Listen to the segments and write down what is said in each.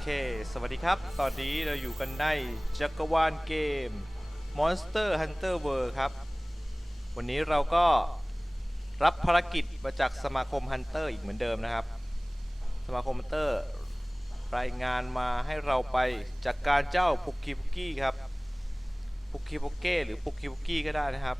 เค สวัสดีครับ ตอนนี้เราอยู่กันในจักรวาลเกม Monster Hunter World ครับ วันนี้เราก็รับภารกิจมาจากสมาคมฮันเตอร์อีกเหมือนเดิมนะครับ สมาคมฮันเตอร์รายงานมาให้เราไปจัดกการเจ้าปุกกิปุกกี้ครับ ปุกกิปุกเก้หรือปุกกิปุกกี้ก็ได้นะครับ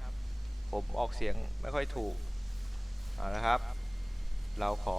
ผมออกเสียงไม่ค่อยถูก เอาละครับ เราขอ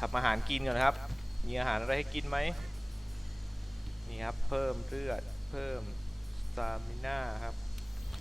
ทำอาหารกินก่อนครับ มีอาหารอะไรให้กินไหมนี่ครับ เพิ่มเลือด เพิ่มสตามิน่าครับ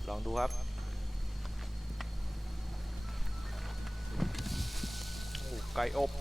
ลองดูครับโอ้ไก่อบ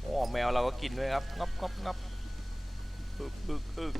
โอ้แมวเราก็กินด้วยครับงับงับงับอึกอึกอึก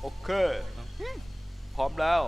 โอเค พร้อมแล้ว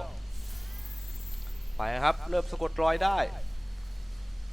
ไปครับ เริ่มสะกดรอยได้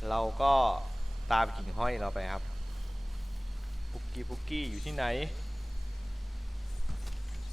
เราก็ตามกิ่งห้อยเราไปครับปุกกี้ปุกกี้อยู่ที่ไหน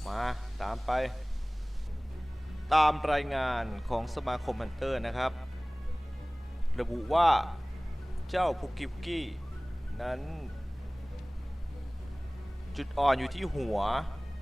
มาตามไป ตามรายงานของสมาคมฮันเตอร์นะครับ ระบุว่าเจ้าปุกกี้ปุกกี้นั้น จุดอ่อนอยู่ที่หัว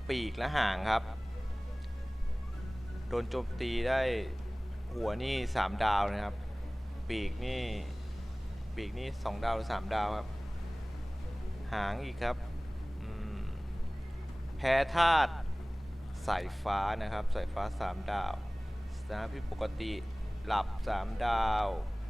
ปีกและหางครับ โดนโจมตีได้ หัวนี่สามดาวนะครับ ปีกนี่ ปีกนี่สองดาวหรือสามดาวครับ หางอีกครับแพ้ธาตุสายฟ้านะครับสายฟ้าสามดาวนะพิษปกติหลับสามดาว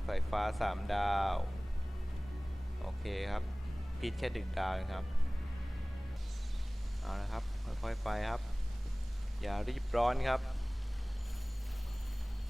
สายฟ้าสามดาว โอเคครับพิษแค่ดึงดาวเองครับเอาละครับค่อยๆไปครับ อย่ารีบร้อนครับ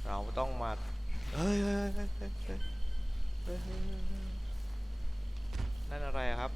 เราต้องมาเฮ้ยนั่นอะไรครับ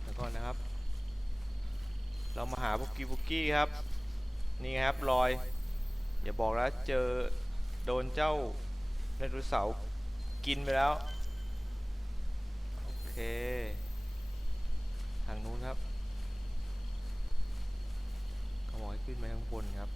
เดี๋ยวก่อนนะครับ เรามาหาบุกกี้บุกกี้ครับ นี่ครับรอย อย่าบอกแล้วเจอโดนเจ้าไดโนเสาร์กินไปแล้ว โอเค ทางนู้นครับขโมยขึ้นไปข้างบนครับ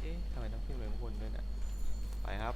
เอ๊ะทำไมต้องขึ้นไปข้างบนด้วยนะไปครับ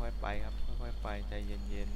ค่อยๆไปครับ ค่อยๆไปใจเย็น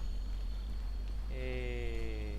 ๆ เอ๊ะ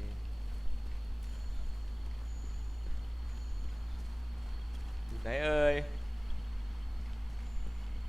อยู่ไหนเอ่ย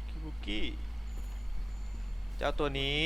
คิบุกี้ เจ้าตัวนี้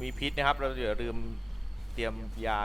มีพิษนะครับ เราอย่าลืมเตรียมยา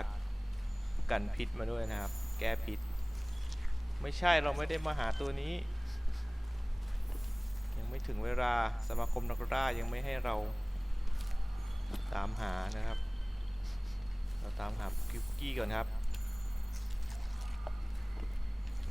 กันพิษมาด้วยนะครับ แก้พิษ ไม่ใช่เราไม่ได้มาหาตัวนี้ ยังไม่ถึงเวลาสมาคมนักล่ายังไม่ให้เราตามหานะครับ เราตามหากิวกี้ก่อนครับ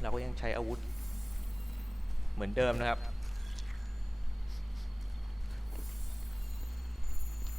เราก็ยังใช้อาวุธ เหมือนเดิมนะครับ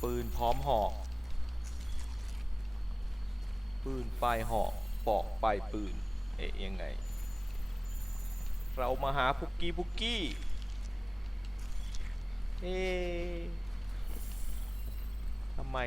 ปืนพร้อมหอกปืนปลายหอกปอกปลายปืน เอ๊ะยังไง เรามาหาพุกกี้พุกกี้เอ๊ะทำไม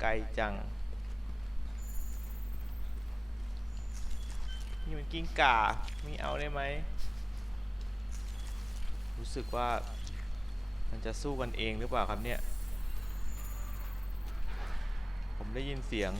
ไกลจัง นี่มันกิ้งก่าไม่เอาได้ไหม รู้สึกว่ามันจะสู้กันเองหรือเปล่าครับเนี่ย ผมได้ยินเสียง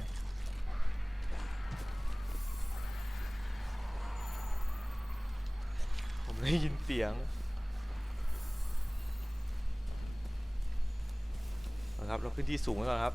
ผม ได้ยินเสียงเอาครับเราขึ้นที่สูงไว้ก่อนครับ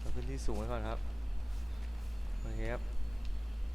เราขึ้นที่สูงไว้ก่อนครับโอเคครับ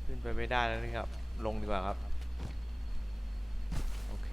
ขึ้นไปไม่ได้แล้วนี่ครับ ลงดีกว่าครับ โอเค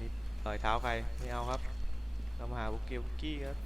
นี่รอยเท้าใคร ไม่เอาครับ เรามาหาบุกกี้บุกกี้ครับ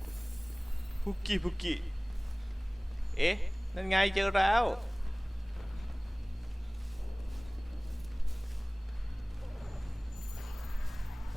บุกกี้บุกกี้ เอ๊ะ นั่นไงเจอแล้ว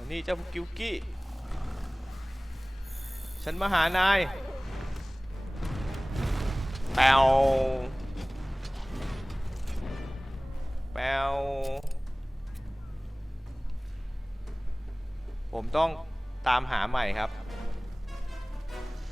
นนี้เจ้ากิวกี้ ฉันมาหานาย แปวแปวผมต้องตามหาใหม่ครับ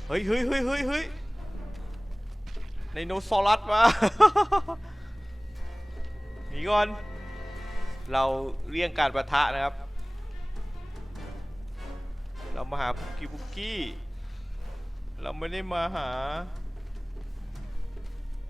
เฮ้ยเฮ้ยเฮ้ยเฮ้ยเฮ้ยไดโนเสารัสมา หนีก่อน เราเลี่ยงการประทะนะครับ มาหาปุกกี้ปุกกี้ เราไม่ได้มาหา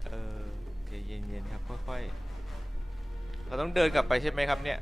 เออใจเย็นๆครับค่อยๆ เราต้องเดินกลับไปใช่ไหมครับเนี่ย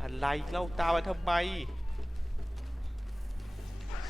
อะไรเล่าตามมาทำไม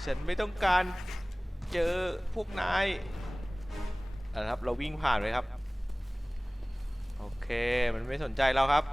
ฉันไม่ต้องการเจอพวกนายเอะครับ เราวิ่งผ่านเลยครับ โอเค มันไม่สนใจเราครับ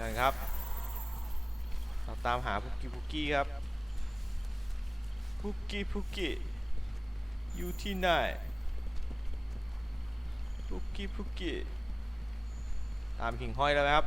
กันครับ เราตามหาพุกกี้พุกกี้ครับ พุกกี้พุกกี้อยู่ที่ไหนพุกกี้พุกกี้ตามหิ่งห้อยแล้วครับ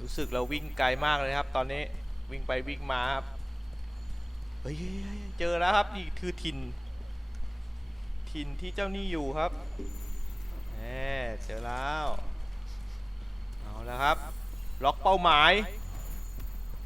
รู้สึกเราวิ่งไกลมากเลยครับ ตอนนี้วิ่งไปวิ่งมาครับเฮ้ยเจอแล้วครับนี่คือถิ่นถิ่นที่เจ้าหนี่อยู่ครับแหมเจอแล้ว แล้วครับ ล็อกเป้าหมาย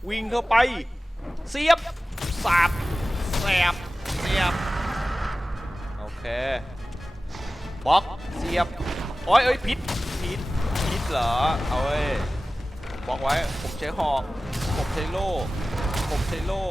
วิ่งเข้าไป เสียบสาบแสบเสียบ โอเคบล็อกเสียบโอ้ยเอ้ยพิษพิษพิษเหรอ เอาเว้ยบอกไว้ ผมใช้หอก ผมใช้โล่ ผมใช้โล่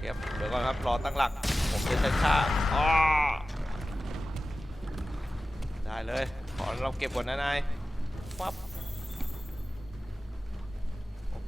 เก็บเดี๋ยวก่อนครับ รอตั้งหลัก ผมจะใช้ท่าอ้าได้เลย ขอเราเก็บก่อนนะนายปั๊บ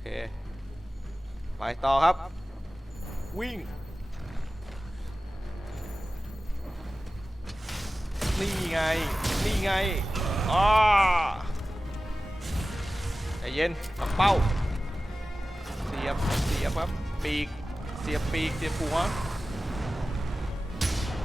เค ไปต่อครับ วิ่ง นี่ไง นี่ไงอ้าใจเย็นปักเป้า เสียบ เสียบครับ ปีก เสียบปีก เสียบหัว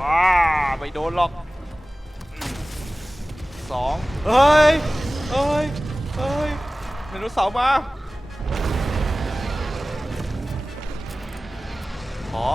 อ้าไม่โดนหรอกสองเฮ้ยเฮ้ยเฮ้ยไดโนเสาร์มา อ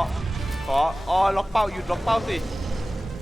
ขออ๋อล็อกเป้าหยุดล็อกเป้าสิ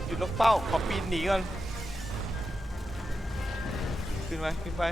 หยุดล็อกเป้าขอปีนหนีก่อนขึ้นไปขึ้นไป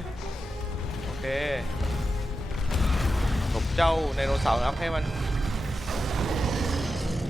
โอเคตบเจ้าไดโนเสาร์นะครับให้มัน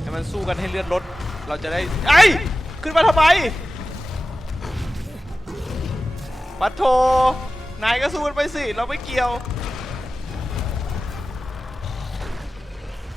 ให้มันสู้กันให้เลือดลดเราจะได้ไอ้ขึ้นมาทำไมปัดโทนายก็สู้กันไปสิเราไม่เกี่ยว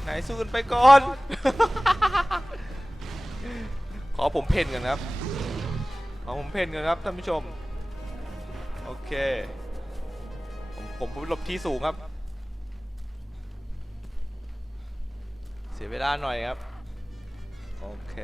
นายสู้กันไปก่อน ขอผมเพ่นกันครับ ขอผมเพ่นกันครับท่านผู้ชม โอเค ผมผมผมหลบที่สูงครับ เสียเวลาหน่อยครับ โอเค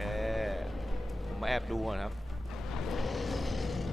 ผมมาแอบดูก่อนครับ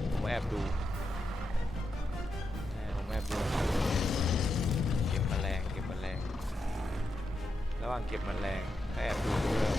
ผมมาแอบดูผมมาแอบดู ระหว่างเก็บแมลงก็แอบดูด้วย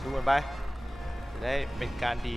สู้กันไปจะได้เป็นการดี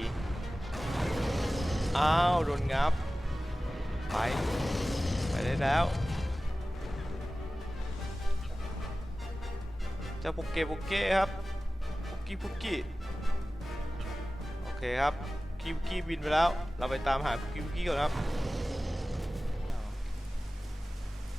อ้าว โดนงับ ไป ไปได้แล้วเจ้าปุกเกปุกเก้ครับปุกกี้ปุกกี้โอเคครับปุกกี้ปุกกี้บินไปแล้ว เราไปตามหาปุกกี้ปุกกี้ก่อนครับ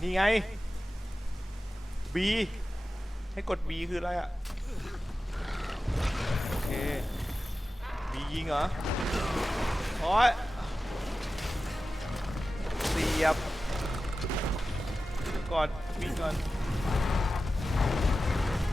นี่ไง B ให้กด B คืออะไรอะโอเค B ยิงเหรอโอ้ยเสียบก่อนวิ่งก่อน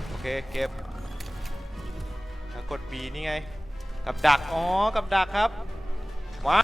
โอเคเก็บแล้วกด B นี่ไง กับดัก อ๋อ กับดักครับ มา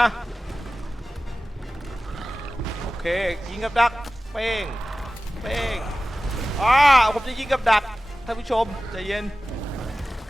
โอเค ยิงกับดัก เป้ง เป้งอ้าผมจะยิงกับดัก ท่านผู้ชมใจเย็น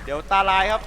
เดี๋ยวตาลายครับ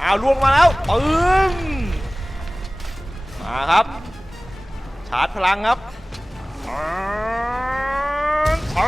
อ้าวล่วงมาแล้วปึ้งมาครับ ชาร์จพลังครับอืมอื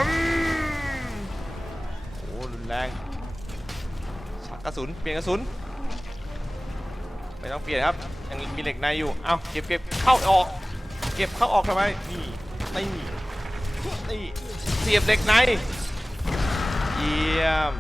มโอ้รุนแรงชักกระสุน เปลี่ยนกระสุนไม่ต้องเปลี่ยนครับ ยังมีเหล็กในอยู่ เอาเก็บเก็บเข้าออก เก็บเข้าออกทำไม นี่ นี่ นี่ เสียบเหล็กใน เยี่ยม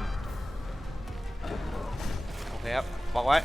โอเคครับ บอกไว้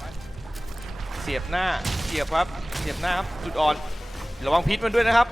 เสียบหน้า เสียบครับ เสียบหน้าครับ จุดอ่อน ระวังพิษมันด้วยนะครับ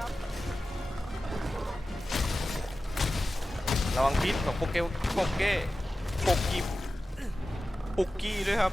ระวังพิษของโปเกโปเกปกกิบปุกกี้ด้วยครับ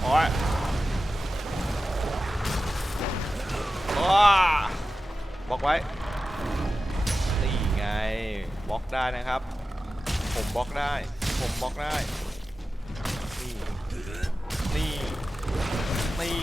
โอ้ยว้าบอกไว้ บล็อกได้นะครับ ผมบล็อกได้ ผมบล็อกได้ นี่ นี่ นี่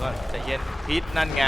ก็ใจะเย็นพิษนั่นไง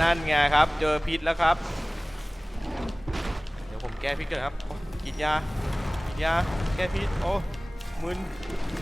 นั่นไงครับ เจอพิษแล้วครับ เดี๋ยวผมแก้พิษก่อนครับ กินยา กินยา แก้พิษ โอ้ มึน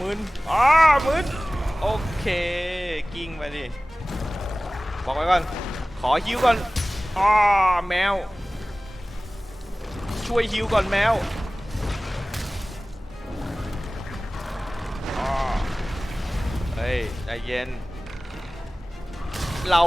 มึนอ้ามึน โอเค กิ้งไปดิ บอกไว้ก่อน ขอฮิวก่อนอ้าแมว ช่วยฮิวก่อนแมวอ้าเฮ้ยใจเย็น เรา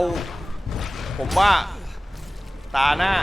ผมว่า ตาหน้า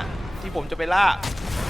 ที่ผมจะไปล่า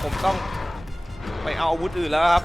ผมต้องไปเอาอาวุธอื่นแล้วครับ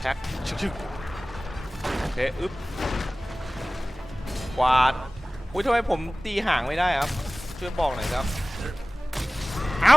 แท็กชึกชึกโอเคอึ๊บกวาดอุ้ยทำไมผมตีห่างไม่ได้ครับ ช่วยบอกหน่อยครับ เอา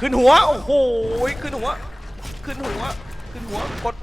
ขึ้นหัว โอ้โห ขึ้นหัว ขึ้นหัว ขึ้นหัว กด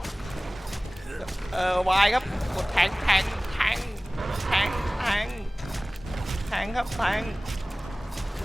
เอ่อวายครับ กดแทงแทงแทงแทงแทงแทงครับแทง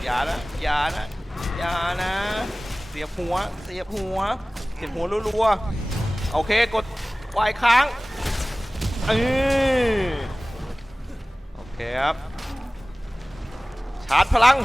อย่านะ อย่านะ อย่านะ เสียบหัว เสียบหัว เสียบหัวรัวๆ โอเค กดวายค้างเออโอเคครับ ชาร์จพลัง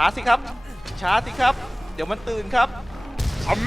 ชาสิครับ ช้าสิครับ เดี๋ยวมันตื่นครับอม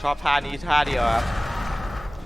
ชอบท่านี้ท่าเดียวครับ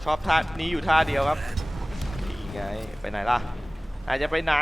ชอบท่านี้อยู่ท่าเดียวครับนี่ไง ไปไหนล่ะ อาจจะไปไหน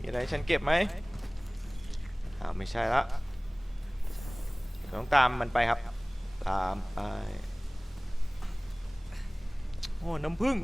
มีอะไรฉันเก็บไหมอ้าวไม่ใช่ละต้องตามมันไปครับ ตามไป โอ้ น้ำผึ้ง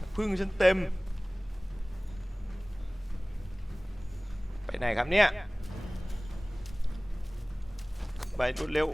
น้ำผึ้งฉันเต็ม ไปไหนครับเนี่ย ไปรวดเร็ว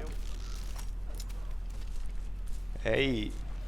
เฮ้ย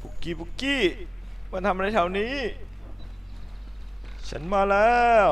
ปุกกี้ปุกกี้มาทำอะไรแถวนี้ ฉันมาแล้ว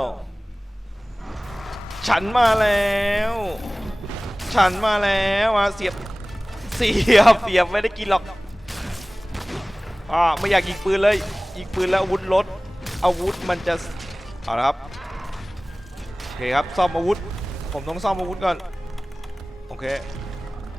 ฉันมาแล้ว ฉันมาแล้วมาเสียบ เสียบ เสียบไม่ได้กินหรอก อ่าไม่อยากยิงปืนเลย ยิงปืนแล้วอาวุธลดอาวุธมันจะเอาละครับ เคครับซ่อมอาวุธ ผมต้องซ่อมอาวุธก่อน โอเค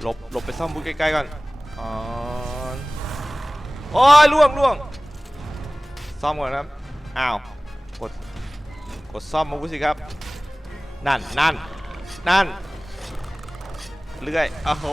หลบหลบไปซ่อมอาวุธใกล้ๆก่อนอ๋อโอ้ยล่วงล่วงซ่อมก่อนครับ อ้าว กด กดซ่อมอาวุธสิครับ นั่นนั่นนั่นเลื่อยโอ้โห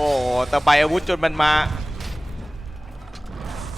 ตะไบอาวุธจนมันมา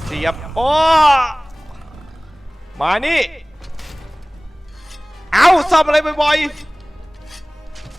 เสียบโอ้มานี่ เอาซ่อมอะไรบ่อยๆ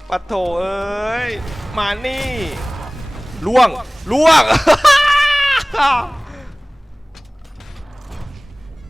ปัดโถเอ้ย มานี่ ล่วง ล่วง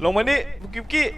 ลงมานี่บุกิบกี้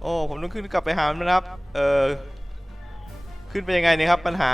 โอ้ ผมต้องขึ้นกลับไปหามันนะครับ เออ ขึ้นไปยังไงเนี่ยครับปัญหา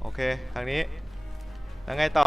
โอเค ทางนี้แล้วไงต่อ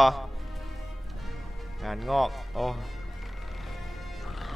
งานงอก โอ้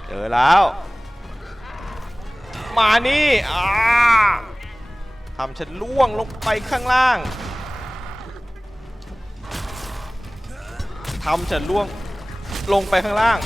เจอแล้ว มานี่อ่าทำฉันล่วงลงไปข้างล่างทำฉันล่วงลงไปข้างล่าง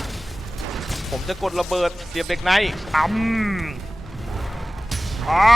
ผมจะกดระเบิดเสียบเด็กในอ้ำอ่า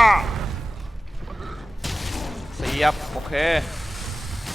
เสียบ โอเค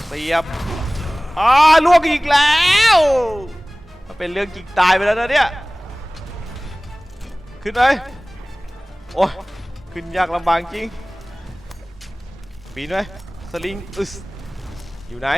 เสียบอ่าล่วงอีกแล้ว มันเป็นเรื่องจริงตายไปแล้วนะเนี่ย ขึ้นเลย โอ้ยขึ้นยากลำบากจริง ปีนไหมสลิงอึสอยู่ไหน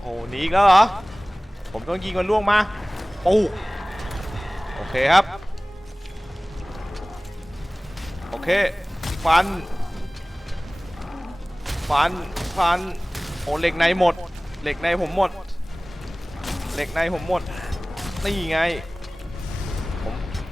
โอ้หนีอีกแล้วเหรอ ผมต้องยิงมันล่วงมาปูโอเคครับ โอเค ฟัน ฟัน ฟัน โอ้เหล็กในหมด เหล็กในผมหมด เหล็กในผมหมด นี่ไง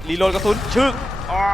รีโหลดกระสุนชึกอ้า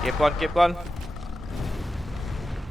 เก็บก่อน เก็บก่อน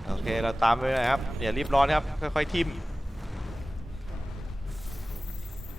โอเค เราตามไปน่อยครับ อย่ารีบร้อนครับ ค่อยๆทิม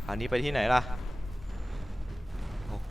อันนี้ไปที่ไหนล่ะ โอ้โห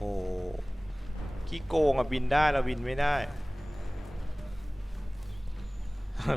ขี้โกงอะ บินได้ เราบินไม่ได้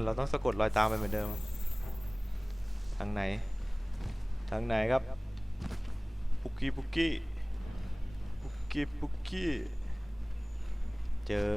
เราต้องสะกดรอยตามไปเหมือนเดิม ทางไหน ทางไหนครับ ปุกกี้ปุกกี้ปุกกี้ปุกกี้เจอ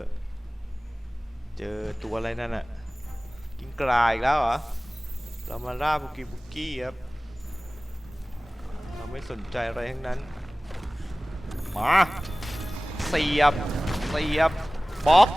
เจอตัวอะไรนั่นอะกินกลายอีกแล้วเหรอเรามาล่าปุกกี้ปุกกี้ครับเราไม่สนใจอะไรทั้งนั้นมาเสียบเสียบบล็อก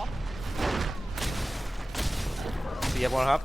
เสียบก่อนครับ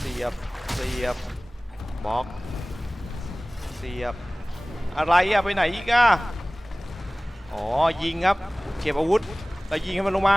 เสียบเสียบบล็อกเสียบ อะไรอะไปไหนอีกอะอ๋อยิงครับเก็บอาวุธแล้วยิงให้มันลงมา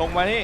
ลงมานี่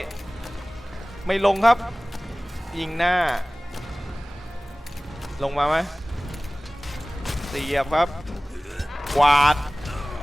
ไม่ลงครับ ยิงหน้า ลงมาไหมเสียบครับกวาด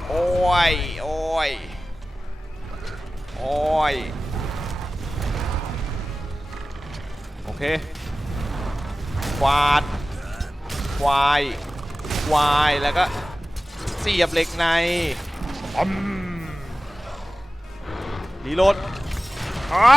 โอ้ยโอ้ยโอ้ยโอเคควาดควาย วายแล้วก็เสียบเหล็กในอืมรีโหลดอ้า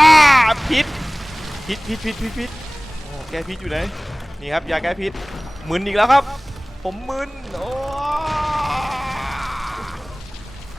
พิษพิษพิษพิษพิษพิษโอ้แก้พิษอยู่ไหนนี่ครับยาแก้พิษมึนอีกแล้วครับ ผมมึนโอ้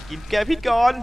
กินแก้พิษก่อน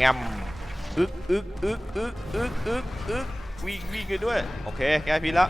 งำอึกอึกอึกอึกอึกอึกอึกวิ่งวิ่งกันด้วยโอเคแก้พิษแล้ว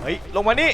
เฮ้ยลงมานี่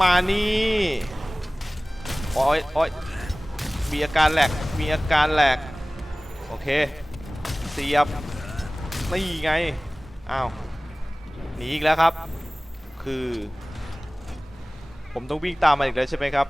มานี่โอ้ยโอ้ยมีอาการแหลก มีอาการแหลก โอเค เสียบ นี่ไง อ้าว หนีอีกแล้วครับ คือ ผมต้องวิ่งตามมาอีกแล้วใช่ไหมครับ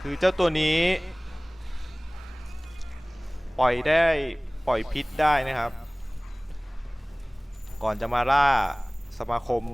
คือเจ้าตัวนี้ ปล่อยได้ ปล่อยพิษได้นะครับ ก่อนจะมาล่าสมาคม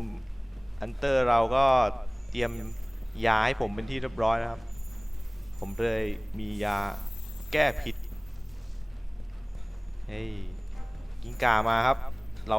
อันเตอร์เราก็เตรียมยาให้ผมเป็นที่เรียบร้อยนะครับ ผมเลยมียาแก้พิษเฮ้ยกิงกามาครับ เรา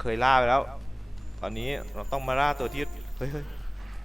เคยล่าไปแล้ว ตอนนี้เราต้องมาล่าตัวที่เฮ้ยเฮ้ย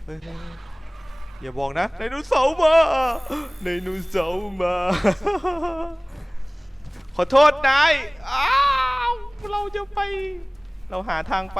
เฮ้ยเฮ้ยอย่าบอกนะไดโนเสาร์มาไดโนเสาร์มา ขอโทษนายอ้าวเราจะไป เราหาทางไป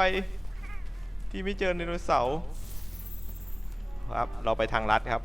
ที่ไม่เจอไดโนเสาร์ครับ เราไปทางลัดครับ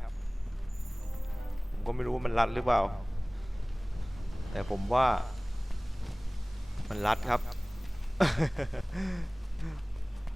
ผมก็ไม่รู้ว่ามันลัดหรือเปล่า แต่ผมว่ามันลัดครับ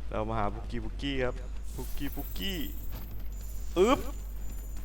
เรามาหาบุกกี้บุกกี้ครับบุกกี้บุกกี้อึ๊บ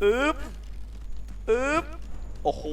อึ๊บอึ๊บโอ้โห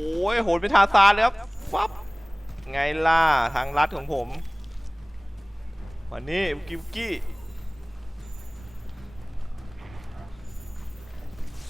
โหนเป็นทาซานเลยครับฟับไงล่ะทางลัดของผม วันนี้บุกกี้บุกกี้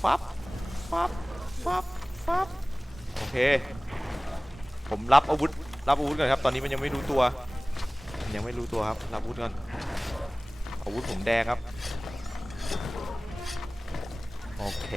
ฟับฟับฟับฟับโอเค ผมรับอาวุธ รับอาวุธก่อนครับ ตอนนี้มันยังไม่รู้ตัวมันยังไม่รู้ตัวครับ รับอาวุธก่อน อาวุธผมแดงครับ โอเค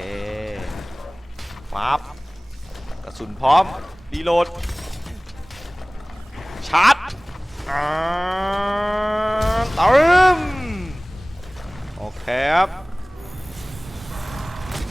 ฟับกระสุนพร้อมรีโหลด ชาร์จอ่าตึมโอเคครับ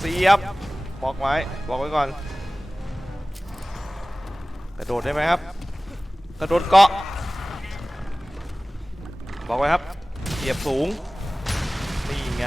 สียบบอกไว้บอกไว้ก่อน กระโดดได้ไหมครับ กระโดดเกาะบอกไว้ครับเสียบสูง นี่ไง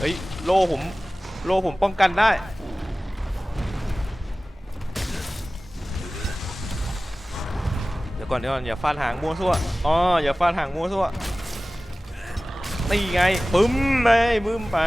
เอ้ย โล่ผม โล่ผมป้องกันได้ เดี๋ยวก่อนเดี๋ยวก่อนอย่าฟาดหางมั่วซั่ว อ๋อ อย่าฟาดหางมั่วซั่ว นี่ไงปึ้มไปมึมไป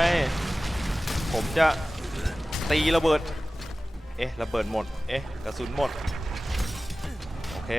ผมจะ ตีระเบิด เอ๊ะระเบิดหมด เอ๊ะกระสุนหมด โอเค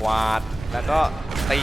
กวาด แล้วก็ตี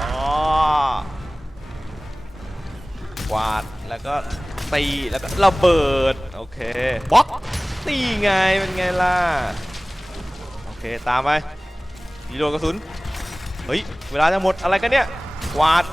อ๋อกวาด แล้วก็ตีแล้วก็ระเบิด โอเคบล็อกตีไงเป็นไงล่ะ โอเคตามไปรีโหลดกระสุน เฮ้ย เวลาจะหมดอะไรกันเนี่ยกวาด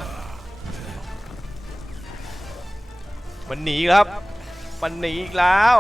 มันหนีครับ มันหนีอีกแล้ว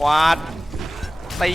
กวาด ตี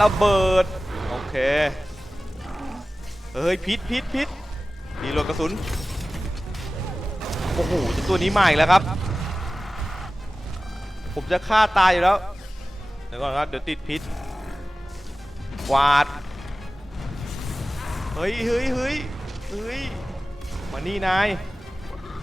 ระเบิด โอเค เฮ้ย พิษพิษพิษรีโหลกระสุน โอ้โหจตัวนี้มาอีกแล้วครับ ผมจะฆ่าตายอยู่แล้ว เดี๋ยวก่อนครับ เดี๋ยวติดพิษกวาด เฮ้ยเฮ้ยเฮ้ยเฮ้ย มานี่นาย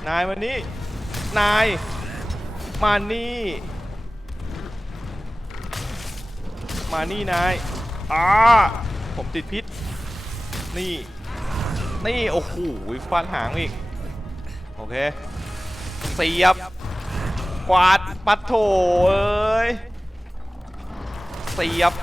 นายมานี่ นาย มานี่ มานี่นายอ่าผมติดพิษ นี่ นี่ โอ้โหฟันหางอีก โอเค เสียบ กวาด ปัดโถเอ้ย เสียบ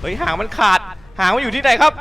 เฮ้ย หางมันขาด หางมันอยู่ที่ไหนครับ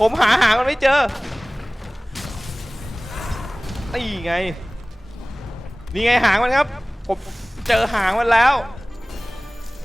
ผมหาหางมันไม่เจอ นี่ไง นี่ไงหางมันครับ ผมเจอหางมันแล้ว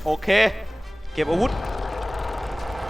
โอเค เก็บอาวุธ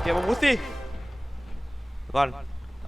เก็บอาวุธสิก่อน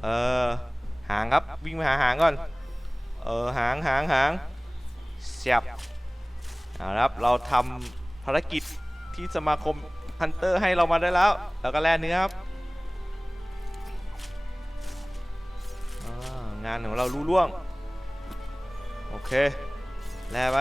เออหางครับ วิ่งไปหาหางก่อน เออหางหางหางเสียบเอาละครับ เราทำภารกิจที่สมาคมฮันเตอร์ให้เรามาได้แล้ว แล้วก็แล่เนื้อครับงานของเรารู้ล่วง โอเค แล่ไป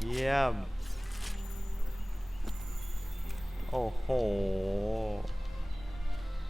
เยี่ยม โอ้โห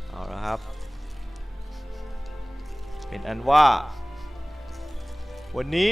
เอาละครับ เป็นอันว่า วันนี้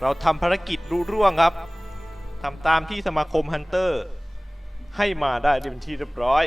เราทำภารกิจรุ่ร่วงครับทำตามที่สมาคมฮันเตอร์ ให้มาได้เป็นที่เรียบร้อย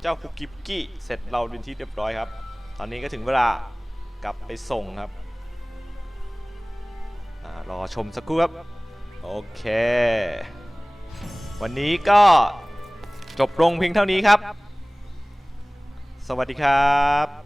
เจ้าคุกิบกี้เสร็จเราเป็นที่เรียบร้อยครับ ตอนนี้ก็ถึงเวลากลับไปส่งครับ รอชมสักครู่ครับ โอเค วันนี้ก็จบลงเพียงเท่านี้ครับ สวัสดีครับ